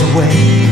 was a way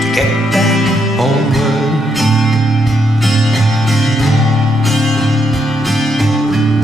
to get back homeward.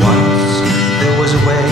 Once there was a way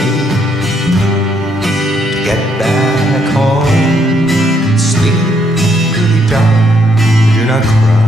to get back home. Sleep, goody darling, do not cry.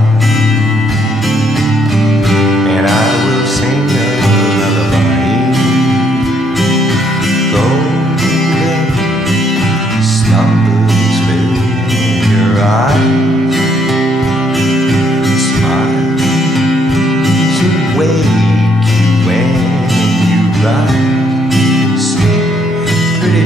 And I will sing a lullaby.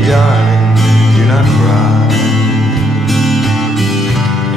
darling, do not cry.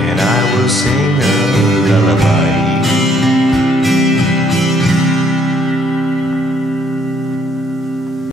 And I will sing